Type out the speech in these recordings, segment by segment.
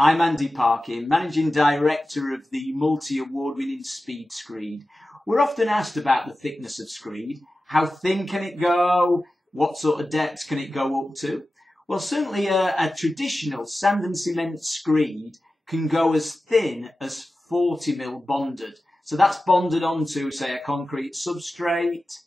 I'm Andy Parkin, Managing Director of the multi-award winning Speed Screed. We're often asked about the thickness of screed. How thin can it go? What sort of depths can it go up to? Well, certainly a, a traditional sand and cement screed can go as thin as 40 mil bonded. So that's bonded onto, say, a concrete substrate.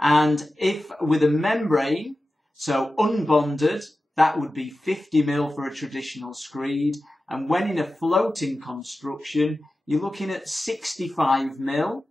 And if with a membrane, so unbonded, that would be 50 mil for a traditional screed. And when in a floating construction, you're looking at 65 mil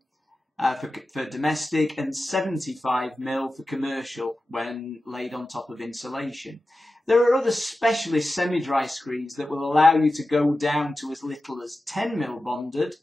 uh, for, for domestic and 75 mil for commercial when laid on top of insulation. There are other specialist semi-dry screeds that will allow you to go down to as little as 10 mil bonded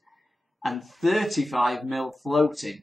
and 35 mil floating.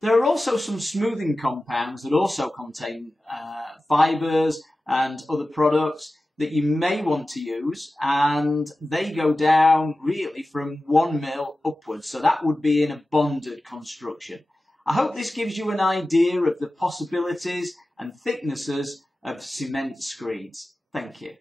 There are also some smoothing compounds that also contain uh, fibres and other products that you may want to use and they go down really from 1 mil upwards so that would be in a bonded construction. I hope this gives you an idea of the possibilities and thicknesses of cement screeds. Thank you.